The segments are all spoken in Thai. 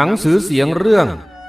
หนังสือเสียงเรื่อง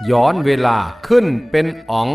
ย้อนเวลาขึ้นเป็นอ๋อง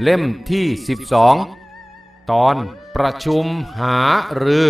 เล่มที่ 12 ตอนประชุมหารือ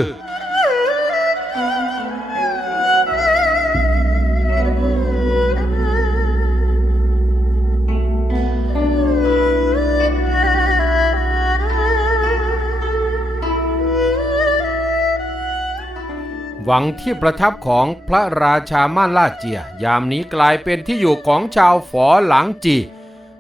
หวังที่ประทับของพระราชาม่านลาเจีย ยามนี้กลายเป็นที่อยู่ของชาวฝอหลังจี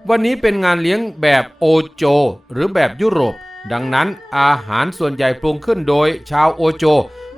วันนี้เป็นงานเลี้ยงแบบโอโจ หรือแบบยุโรป ดังนั้นอาหารส่วนใหญ่ปรุงขึ้นโดยชาวโอโจ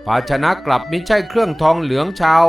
ภาชนะกลับไมิใช่เครื่องทองเหลืองชาว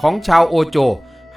ของชาวโอโจ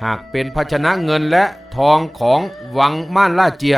หากเป็นภาชนะเงินและทองของวังม่านลาเจีย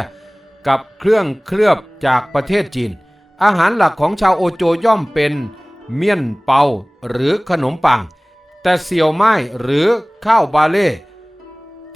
กับเครื่องเคลือบจากประเทศจีน อาหารหลักของชาวโอโจย่อมเป็น เมี่ยนเปาหรือขนมปัง แต่เสี่ยวไม้หรือข้าวบาเล่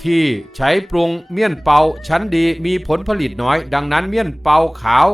ที่ใช้ปรุงเมี่ยนเปาชั้นดีมีผลผลิตน้อย ดังนั้นเมี่ยนเปาขาว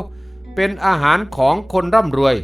เป็นอาหารของคนร่ำรวย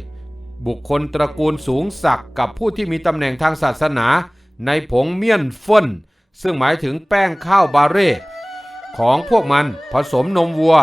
บุคคลตระกูลสูงศักดิ์กับผู้ที่มีตำแหน่งทางศาสนา ในผงเมี่ยนเฟินซึ่งหมายถึงแป้งข้าวบาเร่ของพวกมันผสมนมวัว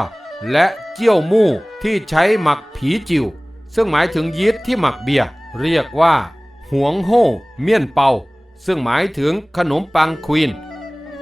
และเจี้ยวมู่ที่ใช้หมักผีจิว ซึ่งหมายถึงยีสต์ที่หมักเบียร์ เรียกว่าหวงโฮ่เมี่ยนเปา ซึ่งหมายถึงขนมปังควีน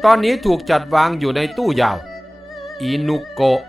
ตอนนี้ถูกจัดวางอยู่ในตู้ยาว อินุโกะ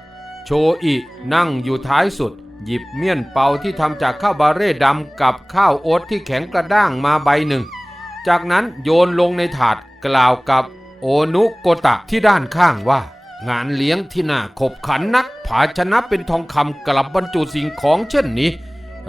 โชอินั่งอยู่ท้ายสุด หยิบเมี่ยนเปาที่ทำจากข้าวบาเร่ดำกับข้าวโอ๊ตที่แข็งกระด้างมาใบหนึ่ง จากนั้นโยนลงในถาดกล่าวกับโอนุโกตะที่ด้านข้างว่า งานเลี้ยงที่น่าขบขันนัก ภาชนะเป็นทองคำกลับบรรจุสิ่งของเช่นนี้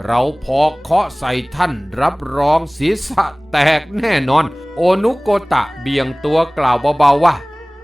เราพอเคาะใส่ท่านรับรองศีรษะแตกแน่นอน โอนุโกตะเบี่ยงตัวกล่าวเบาๆว่า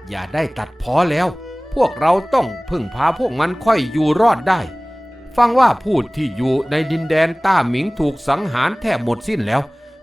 อย่าได้ตัดพอแล้ว พวกเราต้องพึ่งพาพวกมันค่อยอยู่รอดได้ ฟังว่าผู้ที่อยู่ในดินแดนต้าหมิงถูกสังหารแทบหมดสิ้นแล้ว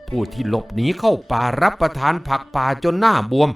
ผู้ที่หลบหนีเข้าป่ารับประทานผักป่าจนหน้าบวม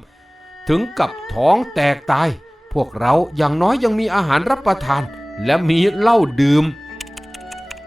ถึงกับท้องแตกตาย พวกเราอย่างน้อยยังมีอาหารรับประทาน และมีเหล้าดื่ม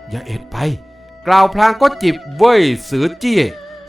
อย่าเอ็ดไป กล่าวพลางก็จิบเว้ยสือจี้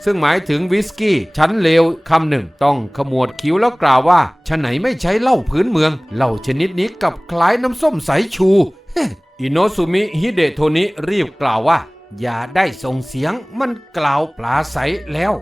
ซึ่งหมายถึงวิสกี้ชั้นเลวคำหนึ่ง ต้องขมวดคิ้วแล้วกล่าวว่าชะไหนไม่ใช้เหล้าพื้นเมืองเหล้าชนิดนี้กับคล้ายน้ำส้มสายชูอิโนซุมิฮิเดโทนิรีบกล่าวว่า อย่าได้ส่งเสียงมันกล่าวปลาใสแล้ว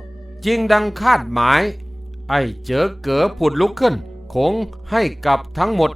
จริงดังคาดหมาย ไอ้เจอเก๋อผุดลุกขึ้นคงให้กับทั้งหมด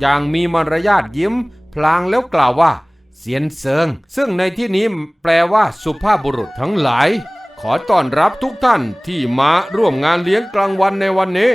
อย่างมีมารยาทยิ้ม พลางแล้วกล่าวว่า เสียนเซิง ซึ่งในที่นี้แปลว่าสุภาพบุรุษทั้งหลาย ขอต้อนรับทุกท่านที่มาร่วมงานเลี้ยงกลางวันในวันนี้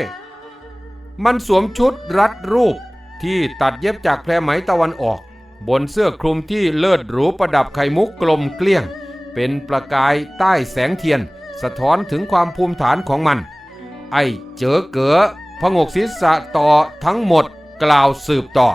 มันสวมชุดรัดรูปที่ตัดเย็บจากแพรไหมตะวันออก บนเสื้อคลุมที่เลิศหรูประดับไข่มุกกลมเกลี้ยง เป็นประกายใต้แสงเทียน สะท้อนถึงความภูมิฐานของมัน ไอ้เจอเก๋อพงกศีรษะต่อทั้งหมดกล่าวสืบต่อ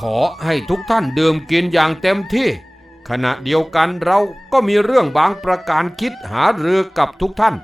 ขอให้ทุกท่านดื่มกินอย่างเต็มที่ ขณะเดียวกันเราก็มีเรื่องบางประการคิดหาเรือกับทุกท่าน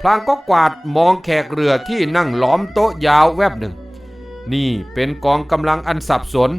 พลางก็กวาดมองแขกเรือที่นั่งล้อมโต๊ะยาวแวบหนึ่ง นี่เป็นกองกำลังอันสับสน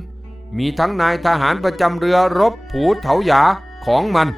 มีทั้งนายทหารประจำเรือรบผูเถาหยาของมัน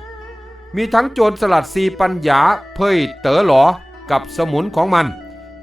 มีทั้งโจรสลัดซีปัญญาเพยเต๋อหลอกับสมุนของมัน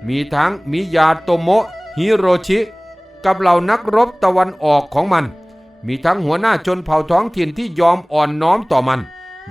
มีทั้งมิยาโตโมะฮิโรชิ กับเหล่านักรบตะวันออกของมัน มีทั้งหัวหน้าชนเผ่าท้องถิ่นที่ยอมอ่อนน้อมต่อมัน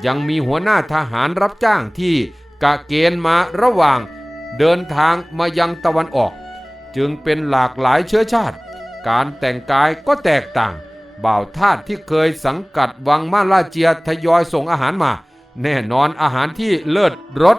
ยังมีหัวหน้าทหารรับจ้างที่กะเกณฑ์มาระหว่างเดินทางมายังตะวันออก จึงเป็นหลากหลายเชื้อชาติ การแต่งกายก็แตกต่าง บ่าวทาสที่เคยสังกัดวังมาลาเจียทยอยส่งอาหารมา แน่นอนอาหารที่เลิศรส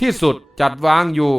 ที่สุดจัดวางอยู่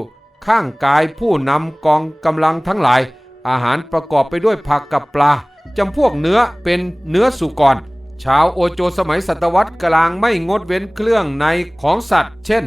ข้างกายผู้นำกองกำลังทั้งหลาย อาหารประกอบไปด้วยผักกับปลาจำพวกเนื้อเป็นเนื้อสุกร ชาวโอโจสมัยศตวรรษกลางไม่งดเว้นเครื่องในของสัตว์ เช่น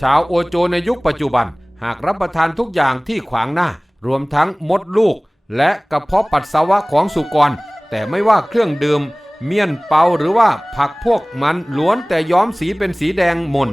ชาวโอโจในยุคปัจจุบัน หากรับประทานทุกอย่างที่ขวางหน้า รวมทั้งมดลูก และกระเพาะปัสสาวะของสุกร แต่ไม่ว่าเครื่องดื่ม เมี่ยนเปาหรือว่าผักพวกมันล้วนแต่ย้อมสีเป็นสีแดงมน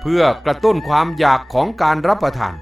เพื่อกระตุ้นความอยากของการรับประทาน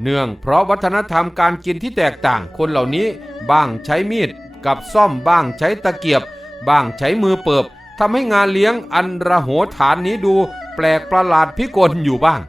เนื่องเพราะวัฒนธรรมการกินที่แตกต่างคนเหล่านี้บ้างใช้มีดกับซ่อมบ้างใช้ตะเกียบ บ้างใช้มือเปิบทำให้งานเลี้ยงอันระโหฐานนี้ดูแปลกประหลาดพิกลอยู่บ้าง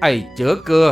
ไอ้เจอเกอ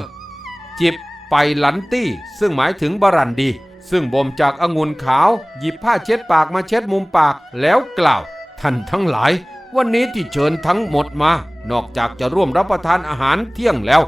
จิบไปหลันตี้ ซึ่งหมายถึงบรันดี ซึ่งบ่มจากองุ่นขาวหยิบผ้าเช็ดปากมาเช็ดมุมปากแล้วกล่าว ท่านทั้งหลาย วันนี้ที่เชิญทั้งหมดมา นอกจากจะร่วมรับประทานอาหารเที่ยงแล้ว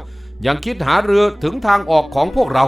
ยังคิดหาเรือถึงทางออกของพวกเรา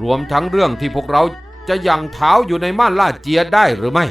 รวมทั้งเรื่องที่พวกเราจะยังเท้าอยู่ในม่านล่าเจียได้หรือไม่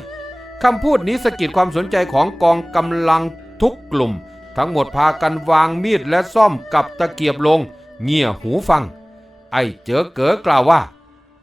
คำพูดนี้สะกิดความสนใจของกองกำลังทุกกลุ่ม ทั้งหมดพากันวางมีดและซ่อมกับตะเกียบลง เงี่ยหูฟัง ไอ้เจอเก๋อกล่าวว่า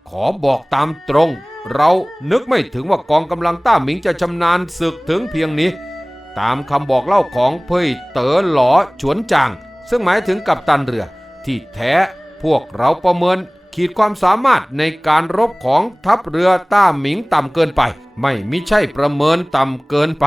ขอบอกตามตรง เรานึกไม่ถึงว่ากองกำลังต้าหมิงจะชำนาญศึกถึงเพียงนี้ ตามคำบอกเล่าของเพ่ยเต๋อหลอฉวนจาง ซึ่งหมายถึงกัปตันเรือ ที่แท้พวกเราประเมินขีดความสามารถในการรบของทัพเรือต้าหมิงต่ำเกินไป ไม่มิใช่ประเมินต่ำเกินไป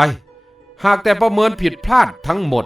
หากแต่ประเมินผิดพลาดทั้งหมด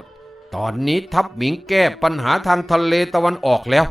ตอนนี้ทัพหมิงแก้ปัญหาทางทะเลตะวันออกแล้ว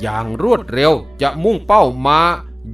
อย่างรวดเร็วจะมุ่งเป้ามา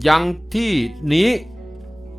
ยังที่นี้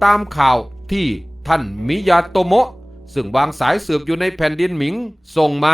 ตามข่าวที่ท่านมิยาโตโมะซึ่งวางสายสืบอยู่ในแผ่นดินหมิงส่งมา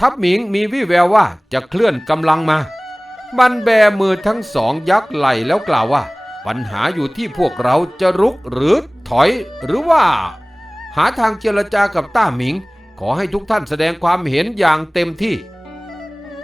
ทัพหมิงมีวิแววว่าจะเคลื่อนกำลังมา มันแบมือทั้งสองยักไหลแล้วกล่าวว่า ปัญหาอยู่ที่พวกเราจะรุกหรือถอยหรือว่า หาทางเจรจากับต้าหมิง ขอให้ทุกท่านแสดงความเห็นอย่างเต็มที่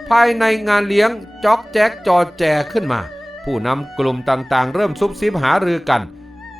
ภายในงานเลี้ยงจ๊อกแจ๊กจอแจขึ้นมา ผู้นำกลุ่มต่างๆ เริ่มซุบซิบหารือกัน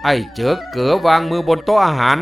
ไอ้เจอเก๋อวางมือบนโต๊ะอาหาร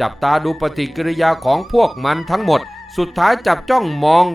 จับตาดูปฏิกิริยาของพวกมันทั้งหมด สุดท้ายจับจ้องมอง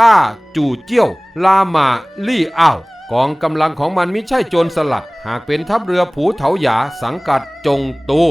ต้าจู่เจี้ยว ลามาลี่อ้าวกองกำลังของมันไม่ใช่โจรสลัด หากเป็นทัพเรือผูเถาหยาสังกัดจงตู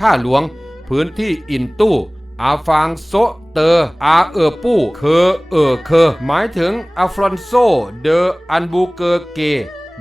ข้าหลวง พื้นที่อินตู้ อาฟางโซเตอร์อาเออปู้เคอเออเคอ หมายถึงอัฟรอนโซเดออันบูเกอเก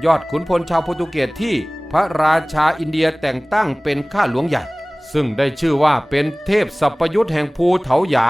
ยอดขุนพลชาวโปรตุเกสที่พระราชาอินเดียแต่งตั้งเป็นข้าหลวงใหญ่ ซึ่งได้ชื่อว่าเป็นเทพสัพยุทธแห่งภูเถาหยา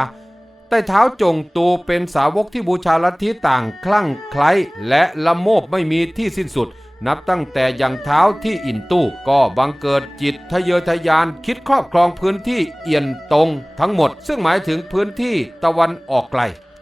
ต้เท้าจงตูเป็นสาวกที่บูชาลัทธิต่างคลั่งไคล้และละโมบไม่มีที่สิ้นสุด นับตั้งแต่อย่างเท้าที่อินตู้ก็บังเกิดจิตทะเยอทะยานคิดครอบครองพื้นที่เอียนตรงทั้งหมด ซึ่งหมายถึงพื้นที่ตะวันออกไกล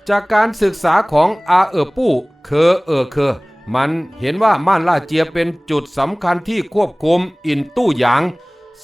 จากการศึกษาของอาเออปู้เคอเออเคอมันเห็นว่าม่านล่าเจียเป็นจุดสำคัญที่ควบคุมอินตู้หยาง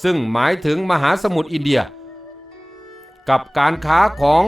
ซึ่งหมายถึงมหาสมุทรอินเดีย กับการค้าของ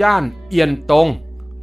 ย่านเอียนตง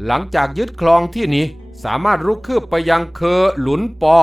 หลังจากยึดครองที่นี้สามารถรุกคืบไปยังเคอหลุนปอ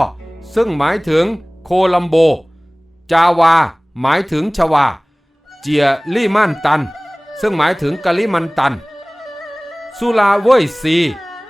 ซึ่งหมายถึงโคลัมโบ จาวา หมายถึงชวา เจียลี่มันตัน ซึ่งหมายถึงกะลิมันตัน สุลาเวยซี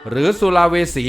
หรือสุลาเวสี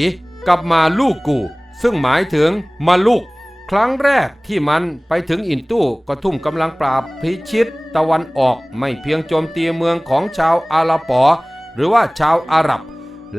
กับมาลูกู ซึ่งหมายถึงมาลูก ครั้งแรกที่มันไปถึงอินตู้ก็ทุ่มกำลังปราบพิชิตตะวันออกไม่เพียงโจมตีเมืองของชาวอาราปอ หรือว่าชาวอาหรับ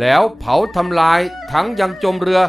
แล้วเผาทำลายทั้งยังจมเรือ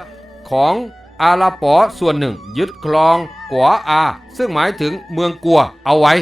ของอาราปอส่วนหนึ่ง ยึดครองกัวอา ซึ่งหมายถึงเมืองกัวเอาไว้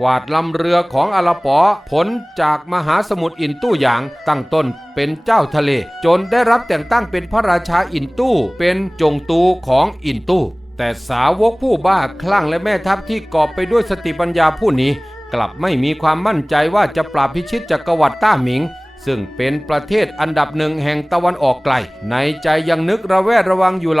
กวาดลำเรือของอาราปอพ้นจากมหาสมุทรอินตู้หยางตั้งต้นเป็นเจ้าทะเล จนได้รับแต่งตั้งเป็นพระราชาอินตู้เป็นจงตูของอินตู้ แต่สาวกผู้บ้าคลั่งและแม่ทัพที่กอบไปด้วยสติปัญญาผู้นี้ กลับไม่มีความมั่นใจว่าจะปราบพิชิตจักรวรรดิต้าหมิง ซึ่งเป็นประเทศอันดับหนึ่งแห่งตะวันออกไกล ในใจยังนึกระแวดระวังอยู่ห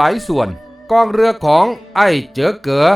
ลายส่วน กองเรือของไอ้เจ๋อเก๋อ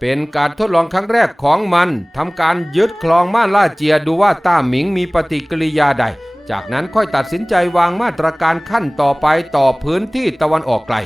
เป็นการทดลองครั้งแรกของมันทำการยึดคลองม่านล่าเจียดูว่าต้าหมิงมีปฏิกิริยาใด จากนั้นค่อยตัดสินใจวางมาตรการขั้นต่อไปต่อพื้นที่ตะวันออกไกล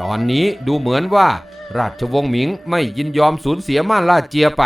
ตอนนี้ดูเหมือนว่า ราชวงศ์หมิงไม่ยินยอมสูญเสียม่านล่าเจียไป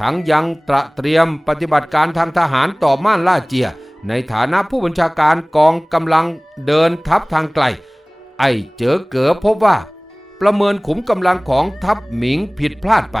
ทั้งยังตระเตรียมปฏิบัติการทางทหารต่อม่านล่าเจีย ในฐานะผู้บัญชาการกองกำลังเดินทัพทางไกล ไอ้เจ๋อเก๋อพบว่า ประเมินขุมกำลังของทัพหมิงผิดพลาดไป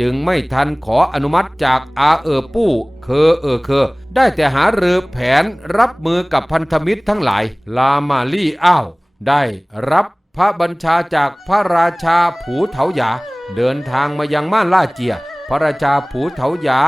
จึงไม่ทันขออนุมัติจากอาเออปู้เคอเออเคอ ได้แต่หาเรือแผนรับมือกับพันธมิตรทั้งหลายลามาลี่อ้าวได้รับ พระบัญชาจากพระราชาผูเถาหยา เดินทางมายังม่านล่าเจีย พระราชาผูเถาหยา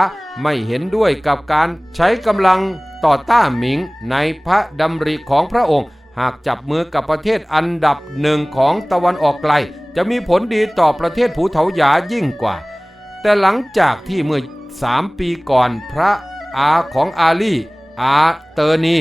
ไม่เห็นด้วยกับการใช้กำลังต่อต้านหมิงในพระดำริของพระองค์ หากจับมือกับประเทศอันดับหนึ่งของตะวันออกไกล จะมีผลดีต่อประเทศผูเถาหยายิ่งกว่า แต่หลังจากที่เมื่อสามปีก่อนพระอาของอาลีอาเตอร์นี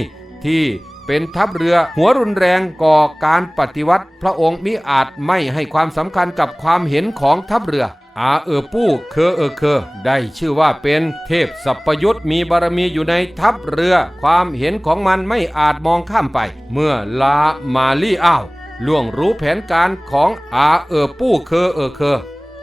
ที่ เป็นทัพเรือหัวรุนแรงก่อการปฏิวัติ พระองค์มิอาจไม่ให้ความสำคัญกับความเห็นของทัพเรืออาเออปู้เคอเออเคอได้ชื่อว่าเป็นเทพสัพยุทธ์มีบารมีอยู่ในทัพเรือ ความเห็นของมันไม่อาจมองข้ามไป เมื่อลามาลี่อ้าวล่วงรู้แผนการของอาเออปู้เคอเออเคอ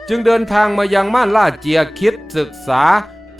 จึงเดินทางมายังม่านล่าเจียคิดศึกษา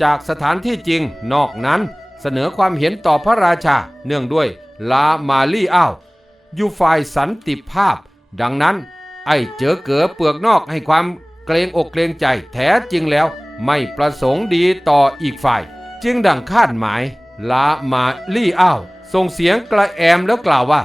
จากสถานที่จริงนอกนั้น เสนอความเห็นต่อพระราชาเนื่องด้วย ลามาลี่อ้าวอยู่ฝ่ายสันติภาพ ดังนั้นไอ้เจอเก๋อเปลือกนอกให้ความเกรงอกเกรงใจแท้จริงแล้วไม่ประสงค์ดีต่ออีกฝ่าย จึงดังคาดหมายลามาลี่อ้าวส่งเสียงกระแอมแล้วกล่าวว่า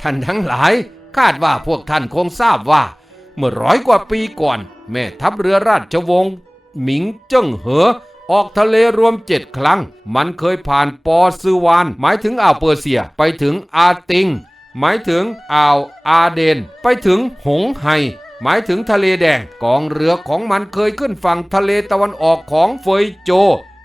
ท่านทั้งหลาย คาดว่าพวกท่านคงทราบว่า เมื่อร้อยกว่าปีก่อน แม่ทัพเรือราชวงศ์หมิงเจิ้งเหอ ออกทะเลรวมเจ็ดครั้ง มันเคยผ่านปอซืวาน หมายถึงอ่าวเปอร์เซีย ไปถึงอาติง หมายถึงอ่าวอาเดน ไปถึงหงไฮหมายถึงทะเลแดง กองเรือของมันเคยขึ้นฝั่งทะเลตะวันออกของเฟยโจ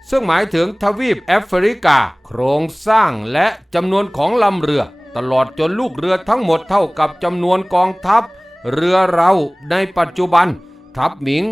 ซึ่งหมายถึงทวีปแอฟริกา โครงสร้างและจำนวนของลำเรือ ตลอดจนลูกเรือทั้งหมดเท่ากับจำนวนกองทัพ เรือเราในปัจจุบัน ทัพหมิง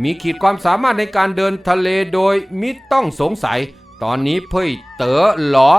มีขีดความสามารถในการเดินทะเลโดยมิต้องสงสัย ตอนนี้เพ่ยเต๋อหลอ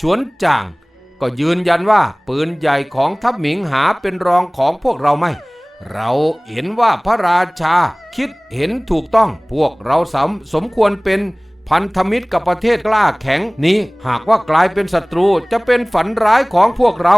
ชวนจ่าง ก็ยืนยันว่าปืนใหญ่ของทัพหมิงหาเป็นรองของพวกเราไม่ เราเห็นว่าพระราชาคิดเห็นถูกต้อง พวกเราสมสมควรเป็นพันธมิตรกับประเทศกล้าแข็งนี้ หากว่ากลายเป็นศัตรูจะเป็นฝันร้ายของพวกเรา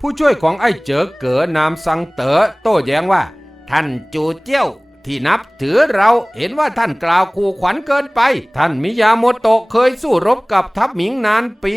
ผู้ช่วยของไอ้เจ๋อเก๋อนามสังเต๋อโต้แย้งว่า ท่านจูเจี้ยว ที่นับถือเราเห็นว่าท่านกล่าวขู่ขวัญเกินไป ท่านมิยาโมโตะเคยสู้รบกับทัพหมิงนานปี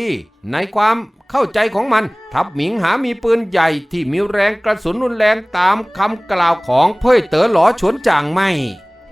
ในความเข้าใจของมัน ทัพหมิงหามีปืนใหญ่ที่มีแรงกระสุนรุนแรงตามคำกล่าวของเพ่ยเต๋อหลอฉวนจางไม่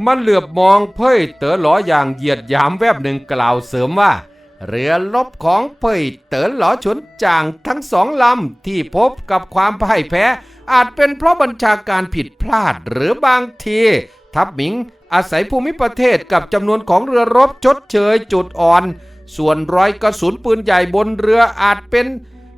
มันเหลือบมองเพ่ยเต๋อหลออย่างเหยียดหยามแวบหนึ่งกล่าวเสริมว่าเรือลบของเพ่ยเต๋อหลอฉวนจางทั้งสองลำที่พบกับความพ่ายแพ้ อาจเป็นเพราะบัญชาการผิดพลาดหรือบางที ทัพหมิงอาศัยภูมิประเทศกับจำนวนของเรือรบชดเชยจุดอ่อน ส่วนรอยกระสุนปืนใหญ่บนเรืออาจเป็น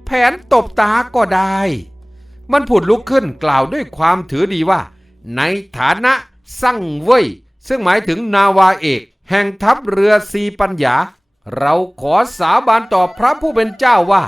แผนตบตาก็ได้ มันผุดลุกขึ้นกล่าวด้วยความถือดีว่า ในฐานะสั่งเว่ยซึ่งหมายถึงนาวาเอก แห่งทัพเรือซีปัญญา เราขอสาบานต่อพระผู้เป็นเจ้าว่า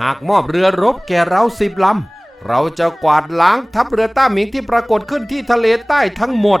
หากมอบเรือรบแก่เราสิบลำ เราจะกวาดล้างทัพเรือต้าหมิงที่ปรากฏขึ้นที่ทะเลใต้ทั้งหมด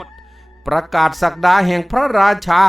ประกาศศักดาแห่งพระราชา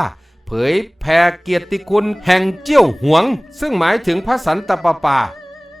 เผยแผ่เกียรติคุณแห่งเจี้ยวหวง ซึ่งหมายถึงพระสันตะปาปา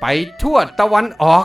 ไปทั่วตะวันออก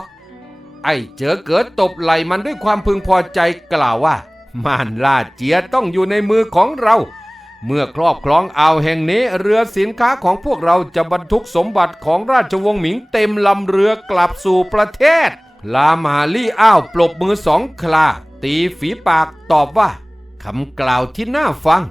ไอ้เจอเกิดตบไหลมันด้วยความพึงพอใจกล่าวว่า ม่านลาเจียต้องอยู่ในมือของเรา เมื่อครอบครองอ่าวแห่งนี้เรือสินค้าของพวกเราจะบรรทุกสมบัติของราชวงศ์หมิงเต็มลำเรือกลับสู่ประเทศ ลามาลี่อ้าวปลบมือสองคลา ตีฝีปากตอบว่าคำกล่าวที่น่าฟัง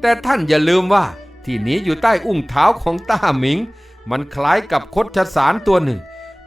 แต่ท่านอย่าลืมว่า ที่นี้อยู่ใต้อุ้งเท้าของต้าหมิง มันคล้ายกับคดชสารตัวหนึ่ง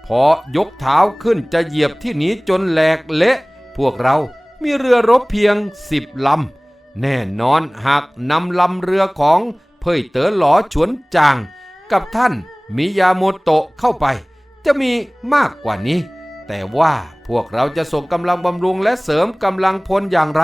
พอยกเท้าขึ้นจะเหยียบที่นี้จนแหลกเละ พวกเรามีเรือรบเพียงสิบลำ แน่นอนหากนำลำเรือของเพ่ยเต๋อหลอฉวนจาง กับท่านมิยาโมโตะเข้าไป จะมีมากกว่านี้ แต่ว่าพวกเราจะส่งกำลังบำรุงและเสริมกำลังพลอย่างไร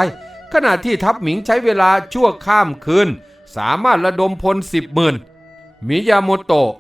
ขณะที่ทัพหมิงใช้เวลาชั่วข้ามคืน สามารถระดมพลสิบหมื่นมิยาโมโตะ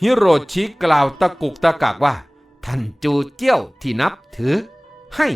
ฮิโรชิกล่าวตะกุกตะกักว่า ท่านจูเจี้ยวที่นับถือ ให้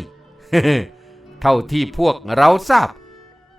เท่าที่พวกเราทราบ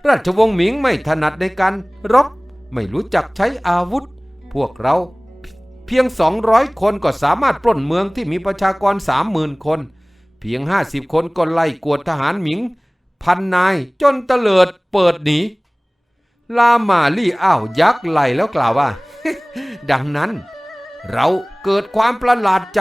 ราชวงศ์หมิงไม่ถนัดในการรบ ไม่รู้จักใช้อาวุธ พวกเรา เพียง 200 คนก็สามารถปล้นเมืองที่มีประชากร 30,000 คน เพียง 50 คนก็ไล่กวดทหารหมิง พันนายจนเตลิดเปิดหนีลามาลี่อ้าวยักไหลแล้วกล่าวว่า ดังนั้น เราเกิดความประหลาดใจ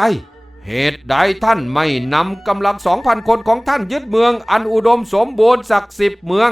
เหตุใดท่านไม่นำกำลังสองพันคนของท่านยึดเมือง อันอุดมสมบูรณ์ศักดิ์สิบเมือง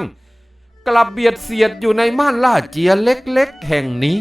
กลับเบียดเสียดอยู่ในม่านล่าเจียเล็กๆ แห่งนี้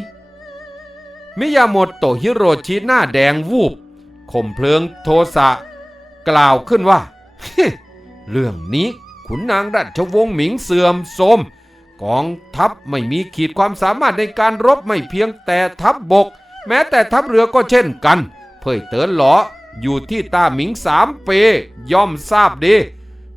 มิยาโมโตฮิโรชิหน้าแดงวูบข่มเพลิงโทสะ กล่าวขึ้นว่า เรื่องนี้ขุนนางราชวงศ์หมิงเสื่อมโทรมกองทัพไม่มีขีดความสามารถในการรบไม่เพียงแต่ทัพบบก แม้แต่ทัพเรือก็เช่นกันเพ่ยเตินหลออยู่ที่ตาหมิงสามเปย่อมทราบดี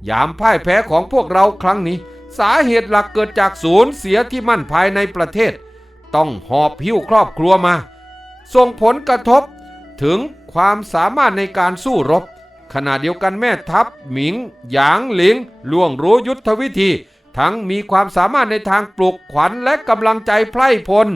ยามพ่ายแพ้ของพวกเราครั้งนี้ สาเหตุหลักเกิดจากศูนย์เสียที่มั่นภายในประเทศ ต้องหอบหิ้วครอบครัวมา ส่งผลกระทบถึงความสามารถในการสู้รบ ขณะเดียวกันแม่ทัพหมิง หยางหลิงล่วงรู้ยุทธวิธี ทั้งมีความสามารถในทางปลุกขวัญและกำลังใจไพร่พล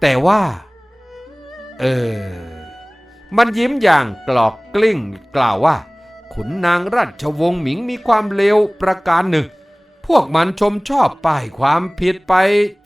แต่ว่า เออ มันยิ้มอย่างกรอกกลิ้งกล่าวว่า ขุนนางราชวงศ์หมิงมีความเลวประการหนึ่ง พวกมันชมชอบป้ายความผิดไป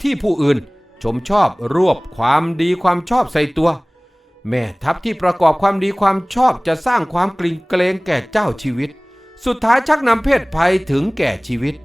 ที่ผู้อื่น ชมชอบรวบความดีความชอบใส่ตัว แม่ทัพที่ประกอบความดีความชอบจะสร้างความกลิ่งเกรงแก่เจ้าชีวิต สุดท้ายชักนำเพศภัยถึงแก่ชีวิต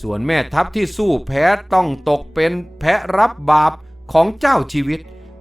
ส่วนแม่ทัพที่สู้แพ้ต้องตกเป็นแพะรับบาปของเจ้าชีวิต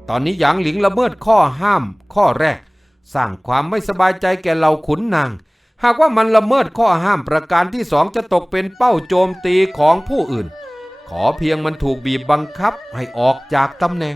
ตอนนี้หยางหลิงละเมิดข้อห้าม ข้อแรก สร้างความไม่สบายใจแก่เหล่าขุนนาง หากว่ามันละเมิดข้อห้ามประการที่สองจะตกเป็นเป้าโจมตีของผู้อื่น ขอเพียงมันถูกบีบบังคับให้ออกจากตำแหน่ง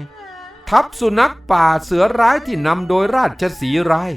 ทัพสุนัขป่าเสือร้ายที่นำโดยราชสีร้าย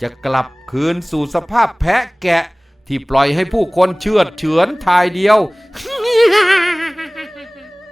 จะกลับคืนสู่สภาพแพะแกะที่ปล่อยให้ผู้คนเชือดเฉือนทายเดียว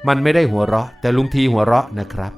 มันไม่ได้หัวเราะ แต่ลุงทีหัวเราะนะครับ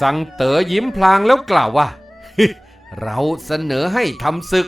สังเต๋อยิ้มพลางแล้วกล่าวว่า เราเสนอให้ทำศึก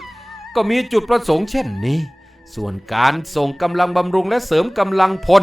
ก็มีจุดประสงค์เช่นนี้ ส่วนการส่งกำลังบำรุงและเสริมกำลังพล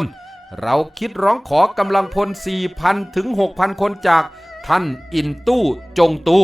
เราคิดร้องขอกำลังพล 4,000 ถึง 6,000 คนจากท่านอินตู้จงตู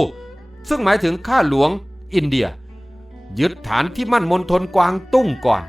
ซึ่งหมายถึงข้าหลวงอินเดีย ยึดฐานที่มั่นมณฑลกวางตุ้งก่อน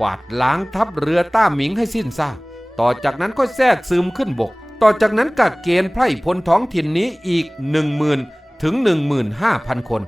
กวาดล้างทัพเรือต้าหมิงให้สิ้นซากต่อจากนั้นก็แทรกซึมขึ้นบก ต่อจากนั้นกักเกณฑ์ไพร่พลท้องถิ่นนี้อีก 10,000 ถึง 15,000 คน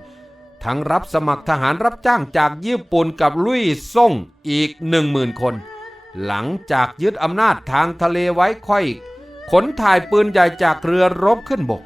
ทั้งรับสมัครทหารรับจ้างจากญี่ปุ่นกับลุยซ่งอีก 10,000 คน หลังจากยึดอำนาจทางทะเลไว้ค่อย ขนถ่ายปืนใหญ่จากเรือรบขึ้นบก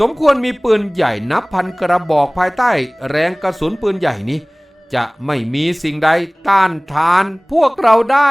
สมควรมีปืนใหญ่นับพันกระบอกภายใต้แรงกระสุนปืนใหญ่นี้ จะไม่มีสิ่งใดต้านทานพวกเราได้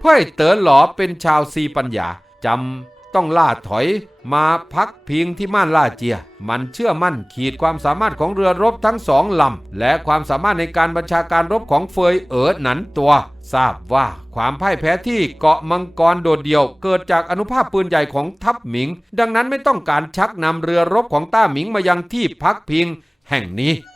เพ่อยเต๋อหลอเป็นชาวซีปัญญาจำ ต้องล่าถอยมาพักพิงที่ม่านล่าเจีย มันเชื่อมั่นขีดความสามารถของเรือรบทั้งสองลำ และความสามารถในการบัญชาการรบของเฟยเอ๋อหนันตัว ทราบว่าความพ่ายแพ้ที่เกาะมังกรโดดเดี่ยว เกิดจากอนุภาพปืนใหญ่ของทัพหมิง ดังนั้นไม่ต้องการชักนำเรือรบของต้าหมิงมายังที่พักพิง แห่งนี้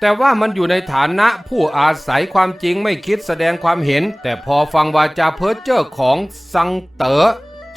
แต่ว่ามันอยู่ในฐานะผู้อาศัยความจริงไม่คิดแสดงความเห็น แต่พอฟังวาจาเพ้อเจ้อของสังเต๋อ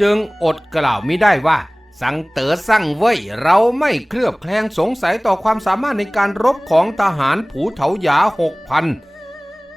จึงอดกล่าวไม่ได้ว่า สังเต๋อสั่งเว้ยเราไม่เคลือบแคลงสงสัยต่อความสามารถในการรบของทหารผูเถาหยาหกพัน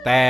แต่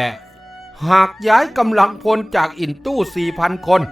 หากย้ายกำลังพลจากอินตู้สี่พันคน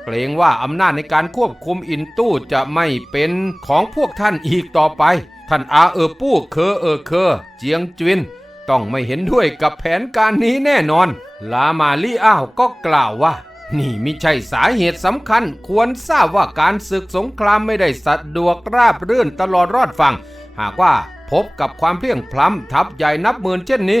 เกรงว่าอำนาจในการควบคุมอินตู้จะไม่เป็นของพวกท่านอีกต่อไป ท่านอาเออปู้เคอเออเคอ เจียงจวินต้องไม่เห็นด้วยกับแผนการนี้แน่นอน ลามาลี่อ้าวก็กล่าวว่า นี่ไม่ใช่สาเหตุสำคัญ ควรทราบว่าการศึกสงครามไม่ได้สะดวกราบรื่นตลอดรอดฟัง หากว่าพบกับความเพียงพล้ำทัพใหญ่นับหมื่นเช่นนี้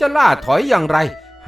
จะล่าถอยอย่างไร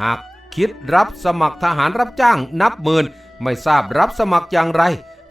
หากคิดรับสมัครทหารรับจ้างนับหมื่น ไม่ทราบรับสมัครอย่างไร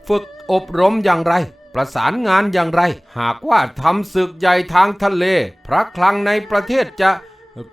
ฝึกอบรมอย่างไร ประสานงานอย่างไร หากว่าทำศึกใหญ่ทางทะเล พระคลังในประเทศจะ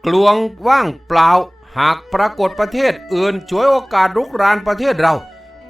กลวงว่างเปล่า หากปรากฏประเทศอื่นช่วยโอกาสรุกรานประเทศเรา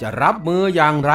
จะรับมืออย่างไร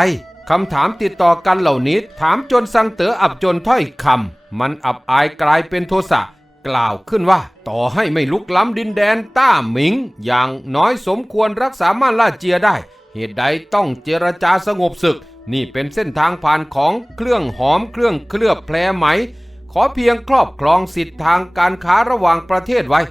คำถามติดต่อกันเหล่านี้ ถามจนสังเต๋ออับจนถ้อยคำมันอับอายกลายเป็นโทสะกล่าวขึ้นว่า ต่อให้ไม่ลุกล้ำดินแดนต้าหมิง อย่างน้อยสมควรรักษาม่านล่าเจียได้ เหตุใดต้องเจรจาสงบศึก นี่เป็นเส้นทางผ่านของเครื่องหอมเครื่องเคลือบแพรไหม ขอเพียงครอบครองสิทธิทางการค้าระหว่างประเทศไว้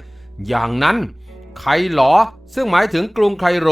อย่างนั้น ไคหลอ ซึ่งหมายถึงกรุงไคโร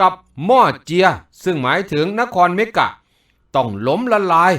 กับม่อเจีย ซึ่งหมายถึงนครเมกะ ต้องล้มละลาย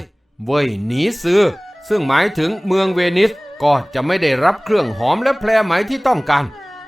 เว่ยหนีซื้อ ซึ่งหมายถึงเมืองเวนิสก็จะไม่ได้รับเครื่องหอมและแพรไหมที่ต้องการ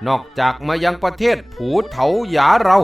นอกจากมายังประเทศผูเถาหยาเรา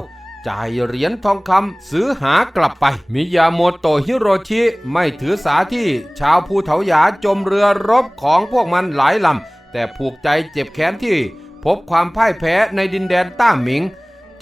จ่ายเหรียญทองคำซื้อหากลับไป มิยาโมโตฮิโรชิไม่ถือสาที่ชาวภูเถาหยาจมเรือรบของพวกมันหลายลำ แต่ผูกใจเจ็บแค้นที่ พบความพ่ายแพ้ในดินแดนต้าหมิง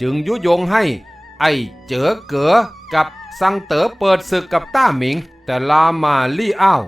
จึงยุยงให้ไอ้เจ๋อเก๋อกับซังเต๋อเปิดศึกกับต้าหมิง แต่ลามาลี่อ้าว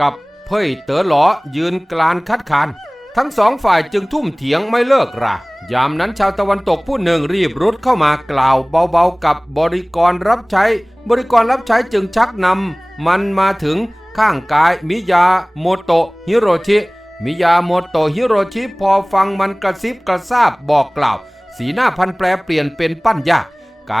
กับเพ่ยเต๋อหลอยืนกลานคัดค้านทั้งสองฝ่ายจึงทุ่มเถียงไม่เลิกรายามนั้นชาวตะวันตกผู้หนึ่งรีบรุดเข้ามากล่าวเบาๆกับบริกรรับใช้ บริกรรับใช้จึงชักนำมันมาถึงข้างกายมิยาโมโตะฮิโรชิ มิยาโมโตฮิโรชิพอฟังมันกระซิบกระซาบบอกกล่าว สีหน้าพันแปรเปลี่ยนเป็นปั้นยาก กา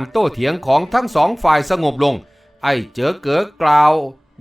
รโต้เถียงของทั้งสองฝ่ายสงบลง ไอ้เจอเก๋อกล่าว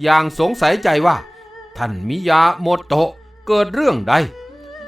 อย่างสงสัยใจว่า ท่านมิยาโมโตเกิดเรื่องใด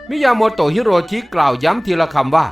มิยาโมโตฮิโรชิกล่าวย้ำทีละคำว่า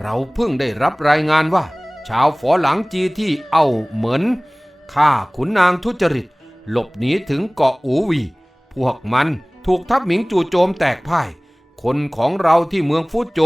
เราเพิ่งได้รับรายงานว่า ชาวฝอหลังจีที่เอาเหมือนฆ่าขุนนางทุจริต หลบหนีถึงเกาะอูวี พวกมัน ถูกทัพหมิงจู่โจมแตกพ่าย คนของเราที่เมืองฟูโจ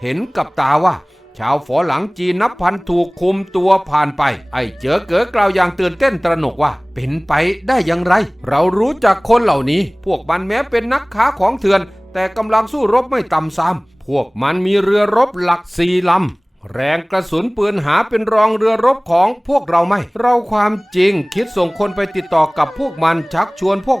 เห็นกับตาว่า ชาวฝอหลังจีนนับพันถูกคุมตัวผ่านไป ไอ้เจอเก๋อกล่าวอย่างตื่นเต้นตระหนกว่า เป็นไปได้อย่างไร เรารู้จักคนเหล่านี้ พวกมันแม้เป็นนักค้าของเถื่อน แต่กำลังสู้รบไม่ต่ำซ้ำพวกมันมีเรือรบหลักสี่ลำ แรงกระสุนปืนหาเป็นรองเรือรบของพวกเราไม่ เราความจริงคิดส่งคนไปติดต่อกับพวกมันชักชวนพวก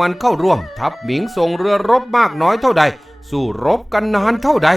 มันเข้าร่วม ทัพหมิงส่งเรือรบมากน้อยเท่าใด สู้รบกันนานเท่าใด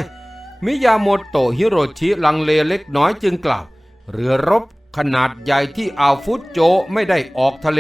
มิยาโมโตะฮิโรชิลังเลเล็กน้อยจึงกล่าว เรือรบขนาดใหญ่ที่อ่าวฟุตโจไม่ได้ออกทะเล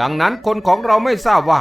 ดังนั้นคนของเราไม่ทราบว่า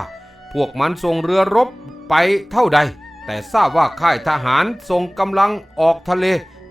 พวกมันส่งเรือรบไปเท่าใด แต่ทราบว่าค่ายทหารส่งกำลังออกทะเล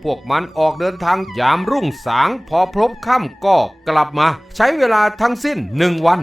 พวกมันออกเดินทางยามรุ่งสางพอพลบค่ำก็กลับมา ใช้เวลาทั้งสิ้นหนึ่งวัน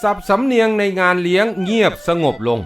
สับสำเนียงในงานเลี้ยงเงียบสงบลง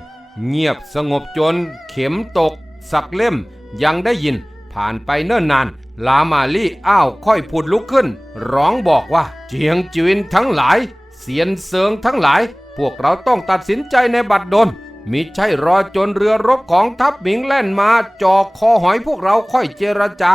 เงียบสงบจนเข็มตก สักเล่มยังได้ยิน ผ่านไปเนิ่นนาน ลามาลี่อ้าวค่อยผุดลุกขึ้น ร้องบอกว่า เจียงจิวินทั้งหลาย เสียนเซิงทั้งหลาย พวกเราต้องตัดสินใจในบัดดล มิใช่รอจนเรือรบของทัพหมิงแล่นมาจอกคอหอยพวกเราค่อยเจรจา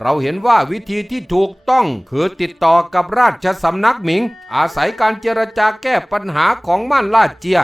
เราเห็นว่าวิธีที่ถูกต้องคือติดต่อกับราชสำนักหมิง อาศัยการเจรจาแก้ปัญหาของม่านลาดเจีย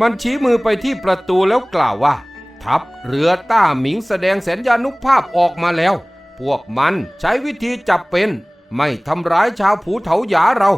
มันชี้มือไปที่ประตูแล้วกล่าวว่า ทัพเรือต้าหมิงแสดงแสนยานุภาพออกมาแล้ว พวกมันใช้วิธีจับเป็น ไม่ทำร้ายชาวผูเถาหยาเรา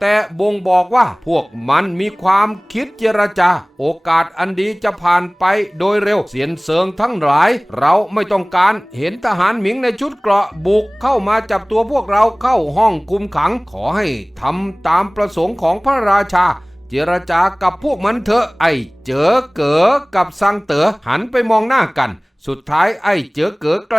แต่บ่งบอกว่าพวกมันมีความคิดเจรจา โอกาสอันดีจะผ่านไปโดยเร็วเสียนเสิงทั้งหลาย เราไม่ต้องการเห็นทหารหมิงในชุดเกราะบุกเข้ามาจับตัวพวกเราเข้าห้องคุมขังขอให้ทำตามประสงค์ของพระราชาเจรจากับพวกมันเถอะไอ้เจ๋อเก๋อกับซังเต๋อหันไปมองหน้ากัน สุดท้ายไอ้เจ๋อเก๋อกร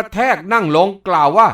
ะแทกนั่งลงกล่าวว่า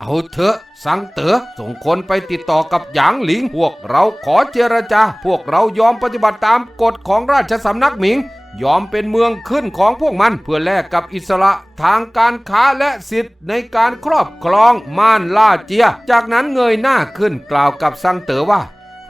เอาเถอะสังเต๋อส่งคนไปติดต่อกับหยางหลิงพวกเราขอเจรจา พวกเรายอมปฏิบัติตามกฎของราชสำนักหมิง ยอมเป็นเมืองขึ้นของพวกมัน เพื่อแลกกับอิสระทางการค้าและสิทธิ์ในการครอบครองม่านล่าเจีย จากนั้นเงยหน้าขึ้นกล่าวกับซังเต๋อว่า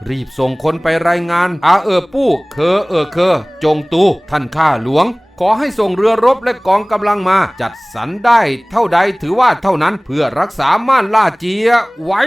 รีบส่งคนไปรายงานอาเออปู้เคอเออเคอจงตูท่านข้าหลวง ขอให้ส่งเรือรบและกองกำลังมา จัดสรรได้เท่าใดถือว่าเท่านั้นเพื่อรักษาม่านล่าเจียไว้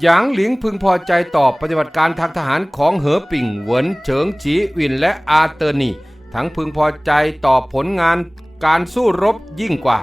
หยางหลิงพึงพอใจต่อปฏิบัติการทางทหารของเหอปิ่งเหวินเฉิงฉีวินและอาเตอร์นีทั้งพึงพอใจต่อผลงานการสู้รบยิ่งกว่า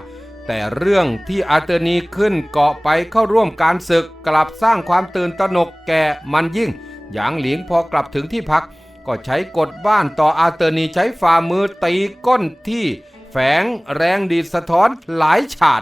แต่เรื่องที่อาเตอร์นีขึ้นเกาะไปเข้าร่วมการศึกกลับสร้างความตื่นตระหนกแก่มันยิ่ง หยางหลิงพอกลับถึงที่พัก ก็ใช้กฎบ้านต่ออาเตอร์นีใช้ฝ่ามือตีก้นที่แฝงแรงดีดสะท้อนหลายฉาด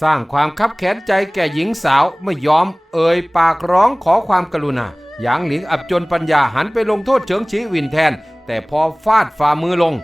สร้างความคับแค้นใจแก่หญิงสาวไม่ยอมเอ่ยปากร้องขอความกรุณาหยางหลิงอับจนปัญญาหันไปลงโทษเฉิงชีวินแทน แต่พอฟาดฝ่ามือลง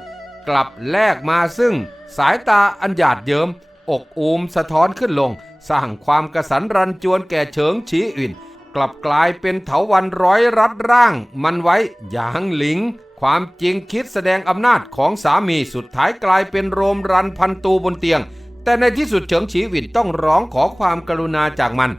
กลับแลกมาซึ่ง สายตาอันหยาดเยิมอกอูมสะท้อนขึ้นลง สร้างความกระสันรันจวนแก่เฉิงชีอื่น กลับกลายเป็นเถาวันร้อยรัดร่าง มันไว้หยางหลิง ความจริงคิดแสดงอำนาจของสามีสุดท้ายกลายเป็นโรมรันพันตูบนเตียง แต่ในที่สุดเฉิงฉีวินต้องร้องขอความกรุณาจากมัน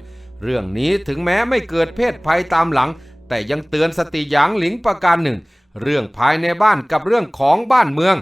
เรื่องนี้ถึงแม้ไม่เกิดเพศภัยตามหลัง แต่ยังเตือนสติหยางหลิงประการหนึ่ง เรื่องภายในบ้านกับเรื่องของบ้านเมือง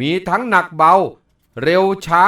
มีทั้งหนักเบา เร็วช้า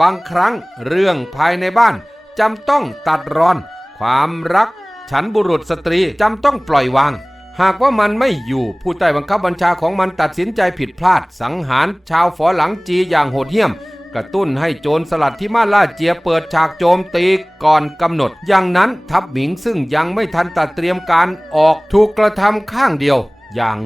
บางครั้งเรื่องภายในบ้านจำต้องตัดรอน ความรัก ฉันบุรุษสตรีจำต้องปล่อยวาง หากว่ามันไม่อยู่ผู้ใต้บังคับบัญชาของมันตัดสินใจผิดพลาด สังหารชาวฝอหลังจีอย่างโหดเหี้ยม กระตุ้นให้โจรสลัดที่มาล่าเจียเปิดฉากโจมตีก่อนกำหนด อย่างนั้นทัพหมิงซึ่งยังไม่ทันตัดเตรียมการออกถูกกระทำข้างเดียวอย่าง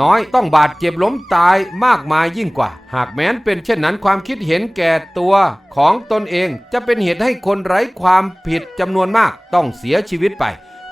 น้อยต้องบาดเจ็บล้มตายมากมายยิ่งกว่า หากแม้นเป็นเช่นนั้นความคิดเห็นแก่ตัวของตนเองจะเป็นเหตุให้คนไร้ความผิดจำนวนมากต้องเสียชีวิตไป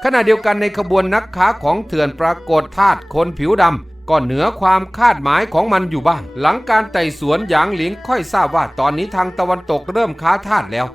ขณะเดียวกันในขบวนนักค้าของเถื่อนปรากฏทาสคนผิวดำก็เหนือความคาดหมายของมันอยู่บ้าง หลังการไต่สวนหยางหลิงค่อยทราบว่าตอนนี้ทางตะวันตกเริ่มค้าทาสแล้ว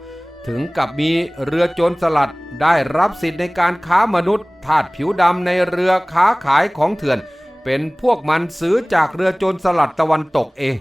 ถึงกับมีเรือโจรสลัดได้รับสิทธิ์ในการค้ามนุษย์ทาสผิวดำในเรือค้าขายของเถื่อน เป็นพวกมันซื้อจากเรือโจรสลัดตะวันตกเอง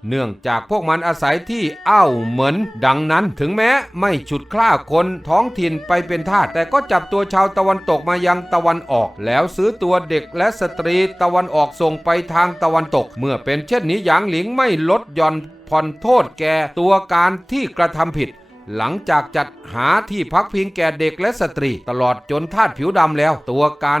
เนื่องจากพวกมันอาศัยที่อ้าวเหมือน ดังนั้นถึงแม้ไม่ฉุดคล้าคนท้องถิ่นไปเป็นทาสแต่ก็จับตัวชาวตะวันตกมายังตะวันออก แล้วซื้อตัวเด็กและสตรีตะวันออกส่งไปทางตะวันตก เมื่อเป็นเช่นนี้หยางหลิงไม่ลดหย่อนผ่อนโทษแก่ตัวการที่กระทำผิด หลังจากจัดหาที่พักพิงแก่เด็กและสตรี ตลอดจนทาสผิวดำแล้ว ตัวการ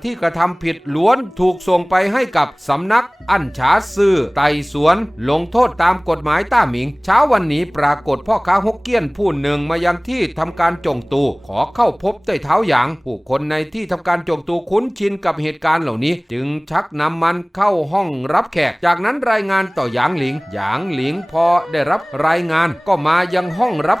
ที่กระทำผิดล้วนถูกส่งไปให้กับสำนักอั้นฉาซื่อไต่สวน ลงโทษตามกฎหมายต้าหมิง เช้าวันนี้ปรากฏพ่อค้าฮกเกี้ยนผู้หนึ่งมายังที่ทำการจงตู ขอเข้าพบใต้เท้าหยาง ผู้คนในที่ทำการจงตูคุ้นชินกับเหตุการณ์เหล่านี้ จึงชักนำมันเข้าห้องรับแขก จากนั้นรายงานต่อหยางหลิง หยางหลิงพอได้รับรายงานก็มายังห้องรับ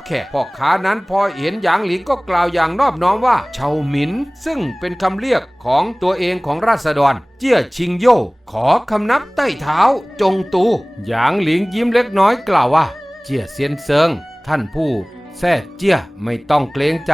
แขกพ่อค้านั้นพอเห็นหยางหลิงก็กล่าวอย่างนอบน้อมว่าเฉาหมิน ซึ่งเป็นคำเรียกของตัวเองของราษฎร เจี้ยชิงโย่ขอคำนับใต้เท้าจงตู หยางหลิงยิ้มเล็กน้อยกล่าวว่า เจี้ยเซียนเซิง ท่านผู้แซ่เจี้ยไม่ต้องเกรงใจ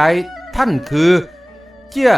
ท่านคือ เจี้ย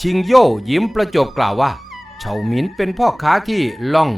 ชิงโย่ยิ้มประจบกล่าวว่าเฉาหมินเป็นพ่อค้าที่ล่อง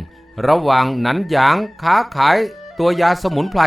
ระหว่างหนันหยางค้าขายตัวยาสมุนไพร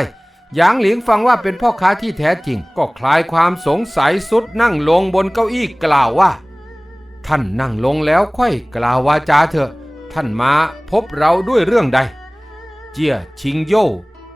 หยางหลิงฟังว่าเป็นพ่อค้าที่แท้จริง ก็คลายความสงสัยสุดนั่งลงบนเก้าอี้กล่าวว่า ท่านนั่งลงแล้วค่อยกล่าววาจาเถอะ ท่านมาพบเราด้วยเรื่องใด เจียชิงโย่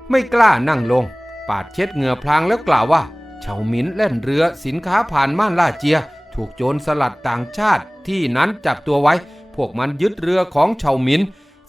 ไม่กล้านั่งลง ปาดเช็ดเหงื่อพลางแล้วกล่าวว่าเฉาหมินเล่นเรือสินค้าผ่านม่านล่าเจีย ถูกโจรสลัดต่างชาติที่นั้นจับตัวไว้ พวกมันยึดเรือของเฉาหมิน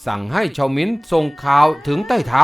สั่งให้เฉาหมินส่งข่าวถึงใต้เท้า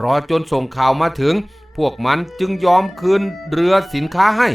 รอจนส่งข่าวมาถึง พวกมันจึงยอมคืนเรือสินค้าให้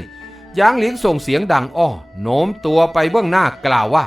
ยางหลิงส่งเสียงดังอ้อโน้มตัวไปเบื้องหน้ากล่าวว่า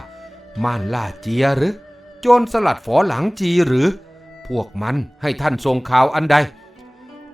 ม่านล่าเจียหรือ โจรสลัดฝอหลังจีหรือ พวกมันให้ท่านส่งข่าวอันใด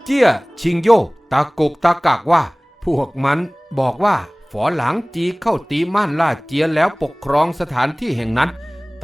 เจี้ยชิงโยตะกุกตะกักว่า พวกมันบอกว่า ฝอหลังจีเข้าตีม่านล่าเจียแล้วปกครองสถานที่แห่งนั้น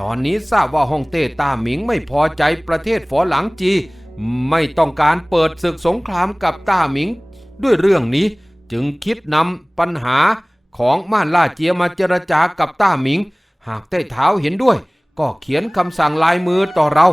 ตอนนี้ทราบว่าฮ่องเต้ต้าหมิงไม่พอใจประเทศฝอหลังจี ไม่ต้องการเปิดศึกสงครามกับต้าหมิง ด้วยเรื่องนี้จึงคิดนำปัญหาของม่านล่าเจียมาเจรจากับต้าหมิง หากใต้เท้าเห็นด้วย ก็เขียนคำสั่งลายมือต่อเรา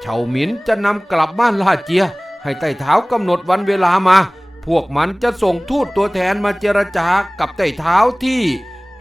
เฉาหมินจะนำกลับบ้านล่าเจีย ให้ใต้เท้ากำหนดวันเวลามา พวกมันจะส่งทูตตัวแทนมาเจรจากับใต้เท้าที่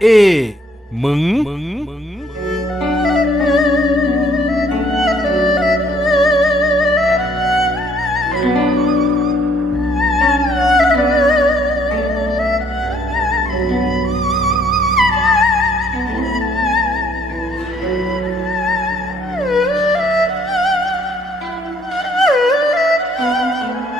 เอมึงมึงมึง